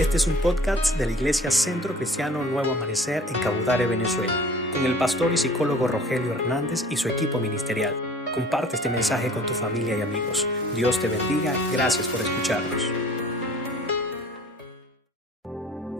Este es un podcast de la Iglesia Centro Cristiano Nuevo Amanecer en Cabudare, Venezuela, con el pastor y psicólogo Rogelio Hernández y su equipo ministerial. Comparte este mensaje con tu familia y amigos. Dios te bendiga. Gracias por escucharnos.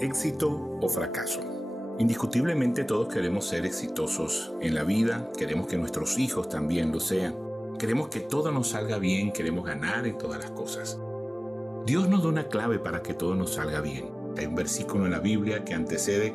Éxito o fracaso. Indiscutiblemente todos queremos ser exitosos en la vida, queremos que nuestros hijos también lo sean, queremos que todo nos salga bien, queremos ganar en todas las cosas. Dios nos da una clave para que todo nos salga bien. Hay un versículo en la Biblia que antecede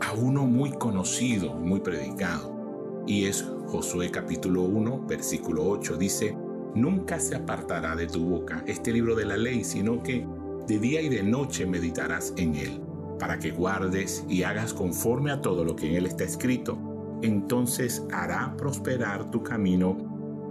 a uno muy conocido, muy predicado, y es Josué capítulo 1, versículo 8. Dice, nunca se apartará de tu boca este libro de la ley, sino que de día y de noche meditarás en él, para que guardes y hagas conforme a todo lo que en él está escrito. Entonces hará prosperar tu camino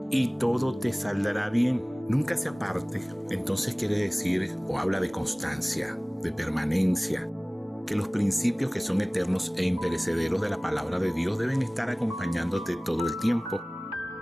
y todo te saldrá bien nunca se aparte, entonces quiere decir o habla de constancia, de permanencia, que los principios que son eternos e imperecederos de la palabra de Dios deben estar acompañándote todo el tiempo,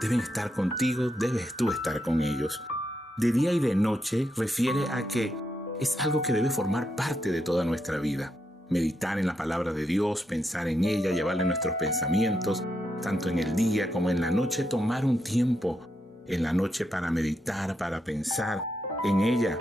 deben estar contigo, debes tú estar con ellos. De día y de noche refiere a que es algo que debe formar parte de toda nuestra vida. Meditar en la palabra de Dios, pensar en ella, llevarla en nuestros pensamientos, tanto en el día como en la noche, tomar un tiempo en la noche para meditar, para pensar en ella.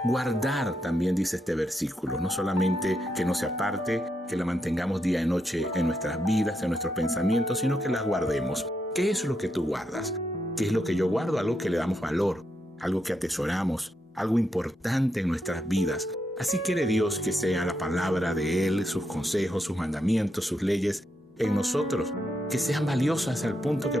Guardar también dice este versículo, no solamente que no se aparte, que la mantengamos día y noche en nuestras vidas, en nuestros pensamientos, sino que la guardemos. ¿Qué es lo que tú guardas? ¿Qué es lo que yo guardo? Algo que le damos valor, algo que atesoramos, algo importante en nuestras vidas. Así quiere Dios que sea la palabra de Él, sus consejos, sus mandamientos, sus leyes en nosotros que sean valiosas al punto que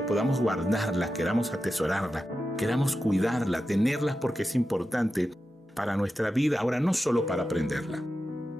podamos guardarlas, queramos atesorarlas, queramos cuidarla, tenerlas porque es importante para nuestra vida. Ahora, no solo para aprenderla,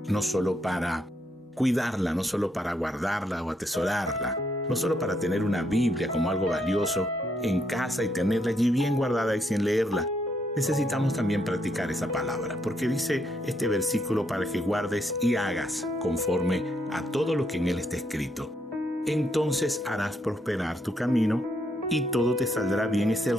no solo para cuidarla, no solo para guardarla o atesorarla, no solo para tener una Biblia como algo valioso en casa y tenerla allí bien guardada y sin leerla. Necesitamos también practicar esa palabra, porque dice este versículo para que guardes y hagas conforme a todo lo que en él está escrito entonces harás prosperar tu camino y todo te saldrá bien. Es el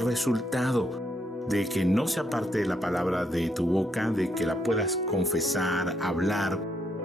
resultado de que no se aparte de la palabra de tu boca, de que la puedas confesar, hablar,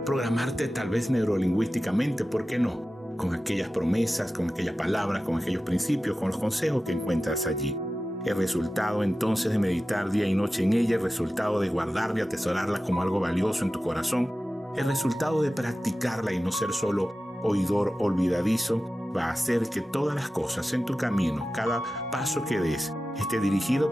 programarte tal vez neurolingüísticamente, ¿por qué no? Con aquellas promesas, con aquellas palabras, con aquellos principios, con los consejos que encuentras allí. El resultado entonces de meditar día y noche en ella, el resultado de guardarla y atesorarla como algo valioso en tu corazón, el resultado de practicarla y no ser solo oidor olvidadizo, va a hacer que todas las cosas en tu camino, cada paso que des, esté dirigido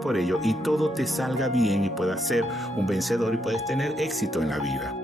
por ello y todo te salga bien y puedas ser un vencedor y puedes tener éxito en la vida.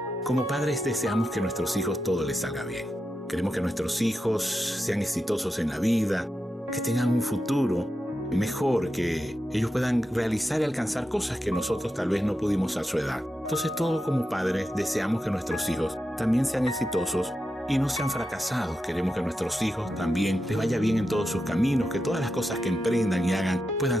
Como padres deseamos que a nuestros hijos todo les salga bien. Queremos que nuestros hijos sean exitosos en la vida, que tengan un futuro mejor, que ellos puedan realizar y alcanzar cosas que nosotros tal vez no pudimos a su edad. Entonces todos como padres deseamos que nuestros hijos también sean exitosos y no sean fracasados. Queremos que nuestros hijos también les vaya bien en todos sus caminos, que todas las cosas que emprendan y hagan puedan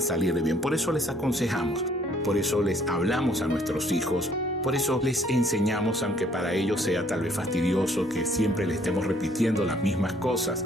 salir de bien. Por eso les aconsejamos, por eso les hablamos a nuestros hijos, por eso les enseñamos, aunque para ellos sea tal vez fastidioso que siempre le estemos repitiendo las mismas cosas.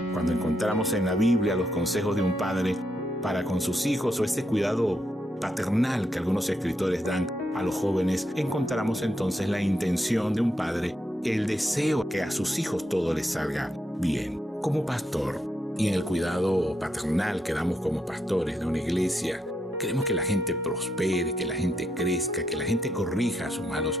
Cuando encontramos en la Biblia los consejos de un padre para con sus hijos o ese cuidado paternal que algunos escritores dan a los jóvenes, encontramos entonces la intención de un padre el deseo que a sus hijos todo les salga bien. Como pastor y en el cuidado paternal que damos como pastores de una iglesia, queremos que la gente prospere, que la gente crezca, que la gente corrija sus malos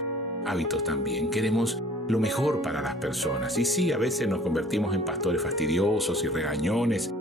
hábitos también. Queremos lo mejor para las personas. Y sí, a veces nos convertimos en pastores fastidiosos y regañones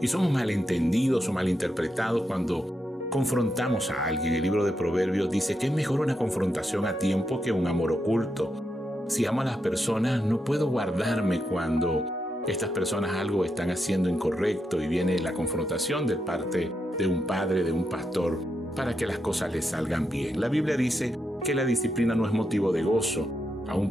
y somos malentendidos o malinterpretados cuando confrontamos a alguien. El libro de Proverbios dice que es mejor una confrontación a tiempo que un amor oculto. Si amo a las personas, no puedo guardarme cuando estas personas algo están haciendo incorrecto y viene la confrontación de parte de un padre, de un pastor, para que las cosas les salgan bien. La Biblia dice que la disciplina no es motivo de gozo a un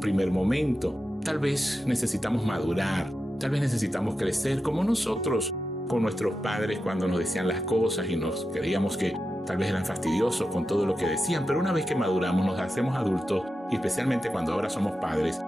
primer momento. Tal vez necesitamos madurar, tal vez necesitamos crecer como nosotros con nuestros padres cuando nos decían las cosas y nos creíamos que tal vez eran fastidiosos con todo lo que decían, pero una vez que maduramos, nos hacemos adultos especialmente cuando ahora somos padres,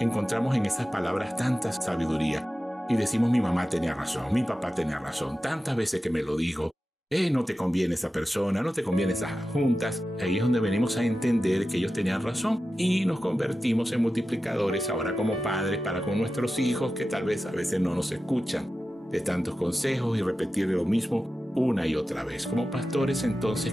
encontramos en esas palabras tanta sabiduría y decimos mi mamá tenía razón, mi papá tenía razón, tantas veces que me lo dijo eh, no te conviene esa persona, no te conviene esas juntas. Ahí es donde venimos a entender que ellos tenían razón y nos convertimos en multiplicadores ahora como padres para con nuestros hijos que tal vez a veces no nos escuchan de tantos consejos y repetir lo mismo una y otra vez. Como pastores entonces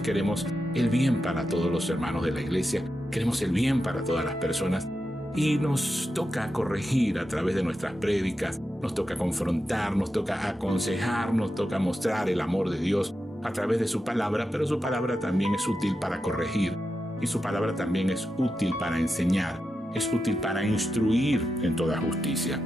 queremos el bien para todos los hermanos de la iglesia, queremos el bien para todas las personas y nos toca corregir a través de nuestras prédicas, nos toca confrontar, nos toca aconsejar, nos toca mostrar el amor de Dios a través de su palabra, pero su palabra también es útil para corregir y su palabra también es útil para enseñar, es útil para instruir en toda justicia.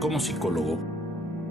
Como psicólogo,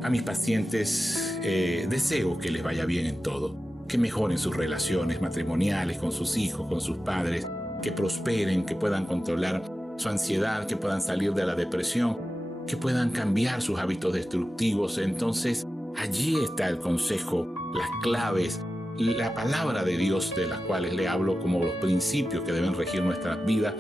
a mis pacientes eh, deseo que les vaya bien en todo, que mejoren sus relaciones matrimoniales con sus hijos, con sus padres, que prosperen, que puedan controlar su ansiedad, que puedan salir de la depresión, que puedan cambiar sus hábitos destructivos. Entonces, allí está el consejo las claves, la palabra de Dios de las cuales le hablo como los principios que deben regir nuestras vidas,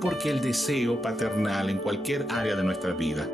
porque el deseo paternal en cualquier área de nuestra vida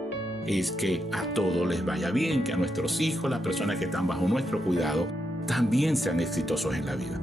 es que a todos les vaya bien, que a nuestros hijos, las personas que están bajo nuestro cuidado, también sean exitosos en la vida.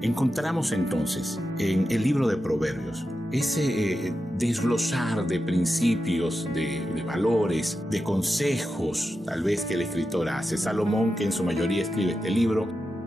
Encontramos entonces en el libro de Proverbios ese eh, desglosar de principios, de, valores, de consejos, tal vez que el escritor hace. Salomón, que en su mayoría escribe este libro,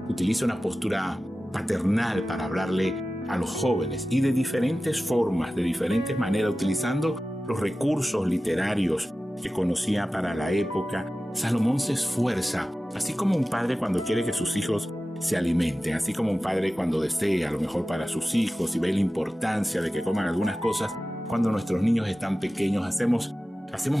utiliza una postura paternal para hablarle a los jóvenes y de diferentes formas, de diferentes maneras, utilizando los recursos literarios que conocía para la época, Salomón se esfuerza, así como un padre cuando quiere que sus hijos se alimenten, así como un padre cuando desea lo mejor para sus hijos y ve la importancia de que coman algunas cosas, cuando nuestros niños están pequeños hacemos, hacemos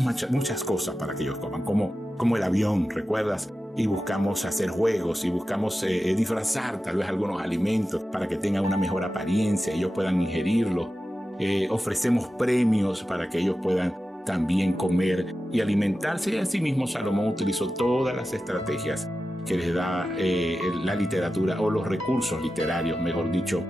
muchas cosas para que ellos coman, como, como el avión, ¿recuerdas? Y buscamos hacer juegos y buscamos eh, eh, disfrazar tal vez algunos alimentos para que tengan una mejor apariencia, ellos puedan ingerirlo. Eh, ofrecemos premios para que ellos puedan también comer y alimentarse. Y así mismo Salomón utilizó todas las estrategias que les da eh, la literatura o los recursos literarios, mejor dicho,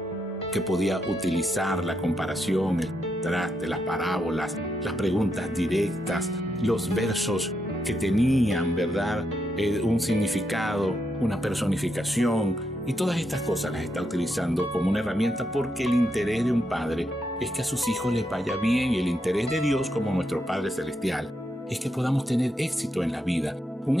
que podía utilizar la comparación, el traste, las parábolas, las preguntas directas, los versos que tenían, ¿verdad? Eh, un significado, una personificación, y todas estas cosas las está utilizando como una herramienta porque el interés de un padre es que a sus hijos les vaya bien y el interés de Dios como nuestro Padre Celestial es que podamos tener éxito en la vida, un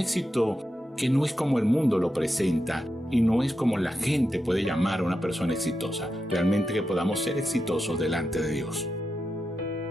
éxito que no es como el mundo lo presenta y no es como la gente puede llamar a una persona exitosa, realmente que podamos ser exitosos delante de Dios.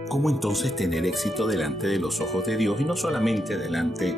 ¿Cómo entonces tener éxito delante de los ojos de Dios y no solamente delante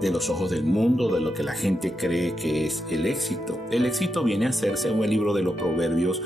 de los ojos del mundo, de lo que la gente cree que es el éxito? El éxito viene a ser, según el libro de los Proverbios,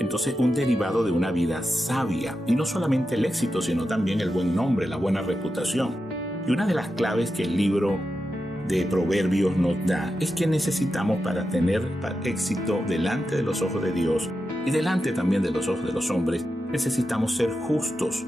entonces un derivado de una vida sabia. Y no solamente el éxito, sino también el buen nombre, la buena reputación. Y una de las claves que el libro de Proverbios nos da es que necesitamos para tener éxito delante de los ojos de Dios y delante también de los ojos de los hombres, necesitamos ser justos.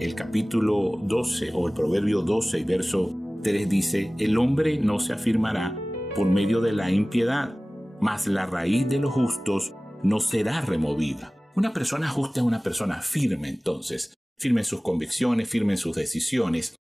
El capítulo 12 o el Proverbio 12 y verso 3 dice, el hombre no se afirmará por medio de la impiedad, mas la raíz de los justos no será removida. Una persona justa es una persona firme entonces, firme en sus convicciones, firme en sus decisiones,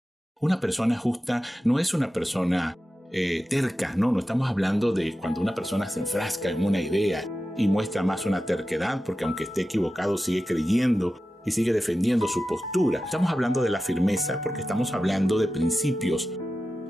una persona justa no es una persona eh, terca, no, no estamos hablando de cuando una persona se enfrasca en una idea y muestra más una terquedad, porque aunque esté equivocado sigue creyendo y sigue defendiendo su postura. Estamos hablando de la firmeza porque estamos hablando de principios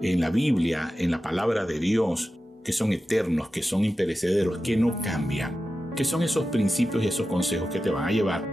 en la Biblia, en la palabra de Dios, que son eternos, que son imperecederos, que no cambian, que son esos principios y esos consejos que te van a llevar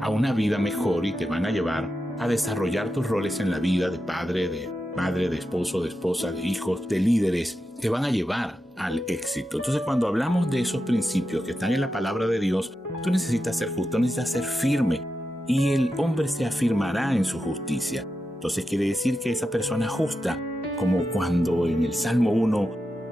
a una vida mejor y te van a llevar a desarrollar tus roles en la vida de padre, de madre, de esposo, de esposa, de hijos, de líderes, que van a llevar al éxito. Entonces cuando hablamos de esos principios que están en la palabra de Dios, tú necesitas ser justo, necesitas ser firme y el hombre se afirmará en su justicia. Entonces quiere decir que esa persona justa, como cuando en el Salmo 1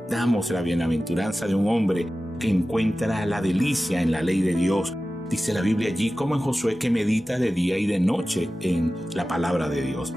damos la bienaventuranza de un hombre que encuentra la delicia en la ley de Dios, Dice la Biblia allí como en Josué que medita de día y de noche en la palabra de Dios.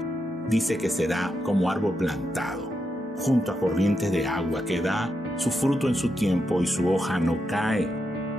Dice que será como árbol plantado junto a corrientes de agua que da su fruto en su tiempo y su hoja no cae,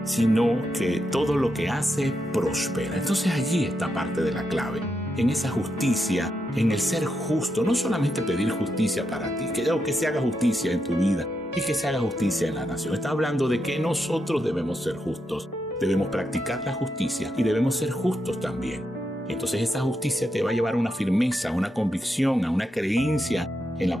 sino que todo lo que hace prospera. Entonces allí está parte de la clave, en esa justicia, en el ser justo, no solamente pedir justicia para ti, que, que se haga justicia en tu vida, y que se haga justicia en la nación. Está hablando de que nosotros debemos ser justos, debemos practicar la justicia y debemos ser justos también. Entonces esa justicia te va a llevar a una firmeza, a una convicción, a una creencia en la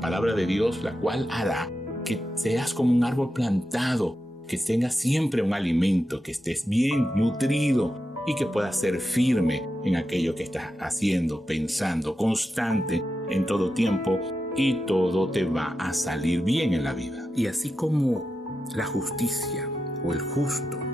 palabra de Dios, la cual hará que seas como un árbol plantado, que tengas siempre un alimento, que estés bien nutrido y que puedas ser firme en aquello que estás haciendo, pensando, constante en todo tiempo y todo te va a salir bien en la vida. Y así como la justicia o el justo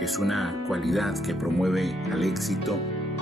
es una cualidad que promueve al éxito,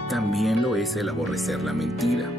también lo es el aborrecer la mentira.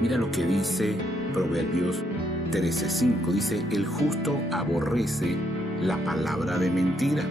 Mira lo que dice Proverbios 13:5. Dice, el justo aborrece la palabra de mentira.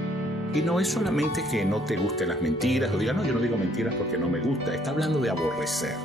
Y no es solamente que no te gusten las mentiras o diga, no, yo no digo mentiras porque no me gusta. Está hablando de aborrecer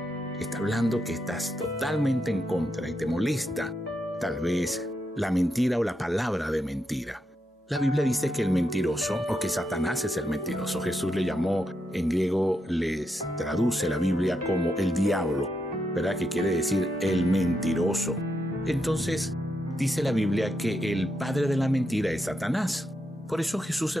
está hablando que estás totalmente en contra y te molesta tal vez la mentira o la palabra de mentira. La Biblia dice que el mentiroso o que Satanás es el mentiroso. Jesús le llamó, en griego les traduce la Biblia como el diablo, ¿verdad? Que quiere decir el mentiroso. Entonces, dice la Biblia que el padre de la mentira es Satanás. Por eso Jesús se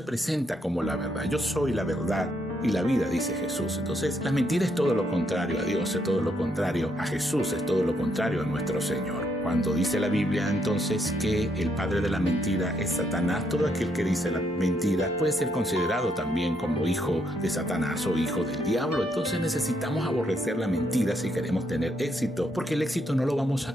presenta como la verdad. Yo soy la verdad y la vida, dice Jesús. Entonces, la mentira es todo lo contrario a Dios, es todo lo contrario a Jesús, es todo lo contrario a nuestro Señor. Cuando dice la Biblia entonces que el padre de la mentira es Satanás, todo aquel que dice la mentira puede ser considerado también como hijo de Satanás o hijo del diablo. Entonces necesitamos aborrecer la mentira si queremos tener éxito, porque el éxito no lo vamos a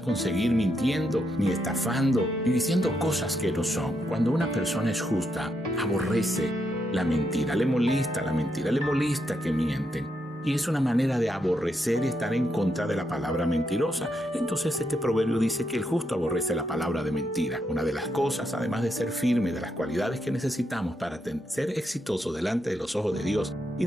conseguir mintiendo, ni estafando, ni diciendo cosas que no son. Cuando una persona es justa, aborrece la mentira le molesta, la mentira le molesta que mienten. Y es una manera de aborrecer y estar en contra de la palabra mentirosa. Entonces este proverbio dice que el justo aborrece la palabra de mentira. Una de las cosas, además de ser firme, de las cualidades que necesitamos para ser exitoso delante de los ojos de Dios y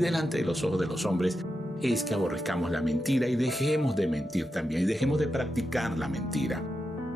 delante de los ojos de los hombres, es que aborrezcamos la mentira y dejemos de mentir también y dejemos de practicar la mentira.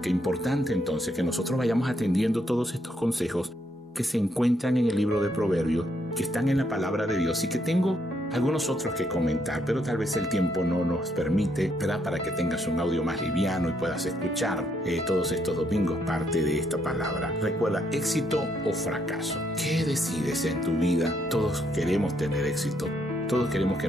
Qué importante entonces que nosotros vayamos atendiendo todos estos consejos que se encuentran en el libro de Proverbios, que están en la palabra de Dios y que tengo algunos otros que comentar, pero tal vez el tiempo no nos permite, ¿verdad? Para que tengas un audio más liviano y puedas escuchar eh, todos estos domingos parte de esta palabra. Recuerda, éxito o fracaso. ¿Qué decides en tu vida? Todos queremos tener éxito. Todos queremos que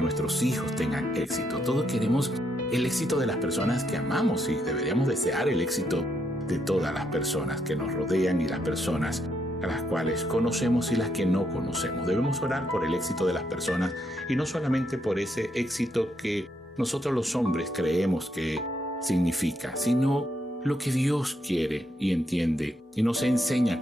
nuestros hijos tengan éxito. Todos queremos el éxito de las personas que amamos y deberíamos desear el éxito de todas las personas que nos rodean y las personas las cuales conocemos y las que no conocemos. Debemos orar por el éxito de las personas y no solamente por ese éxito que nosotros los hombres creemos que significa, sino lo que Dios quiere y entiende y nos enseña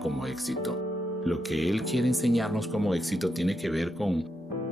como éxito. Lo que Él quiere enseñarnos como éxito tiene que ver con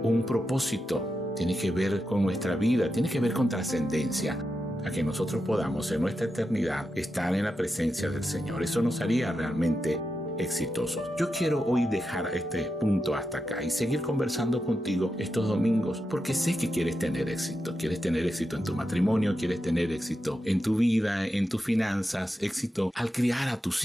un propósito, tiene que ver con nuestra vida, tiene que ver con trascendencia, a que nosotros podamos en nuestra eternidad estar en la presencia del Señor. Eso nos haría realmente exitosos. Yo quiero hoy dejar este punto hasta acá y seguir conversando contigo estos domingos porque sé que quieres tener éxito. Quieres tener éxito en tu matrimonio, quieres tener éxito en tu vida, en tus finanzas, éxito al criar a tus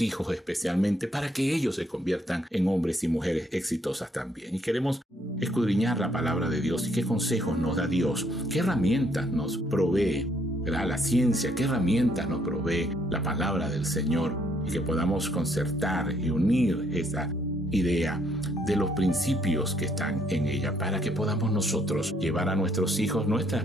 hijos especialmente para que ellos se conviertan en hombres y mujeres exitosas también. Y queremos escudriñar la palabra de Dios y qué consejos nos da Dios, qué herramientas nos provee la ciencia, qué herramientas nos provee la palabra del Señor y que podamos concertar y unir esa idea de los principios que están en ella para que podamos nosotros llevar a nuestros hijos nuestras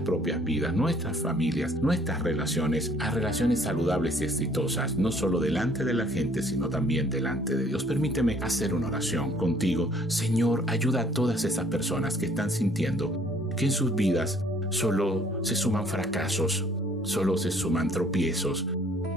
propias vidas, nuestras familias, nuestras relaciones a relaciones saludables y exitosas, no solo delante de la gente, sino también delante de Dios. Permíteme hacer una oración contigo. Señor, ayuda a todas esas personas que están sintiendo que en sus vidas solo se suman fracasos, solo se suman tropiezos,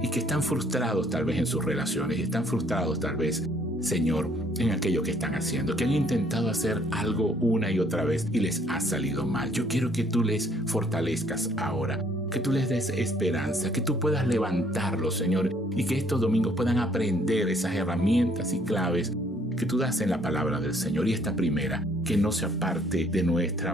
y que están frustrados tal vez en sus relaciones, y están frustrados tal vez, Señor, en aquello que están haciendo, que han intentado hacer algo una y otra vez y les ha salido mal. Yo quiero que tú les fortalezcas ahora, que tú les des esperanza, que tú puedas levantarlos, Señor, y que estos domingos puedan aprender esas herramientas y claves que tú das en la palabra del Señor. Y esta primera, que no se aparte de nuestra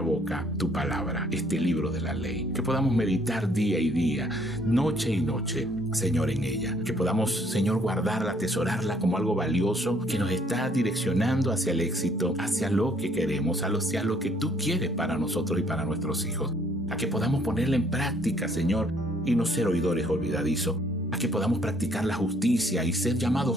boca tu palabra, este libro de la ley. Que podamos meditar día y día, noche y noche, Señor, en ella. Que podamos, Señor, guardarla, atesorarla como algo valioso que nos está direccionando hacia el éxito, hacia lo que queremos, hacia lo que tú quieres para nosotros y para nuestros hijos. A que podamos ponerla en práctica, Señor, y no ser oidores olvidadizos. A que podamos practicar la justicia y ser llamados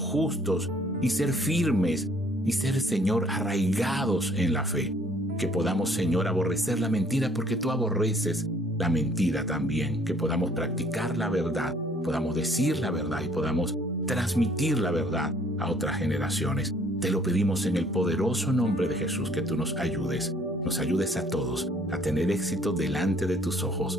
justos y ser firmes y ser, Señor, arraigados en la fe. Que podamos, Señor, aborrecer la mentira porque tú aborreces la mentira también. Que podamos practicar la verdad, podamos decir la verdad y podamos transmitir la verdad a otras generaciones. Te lo pedimos en el poderoso nombre de Jesús que tú nos ayudes, nos ayudes a todos a tener éxito delante de tus ojos,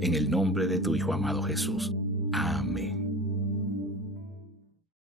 en el nombre de tu Hijo amado Jesús. Amén.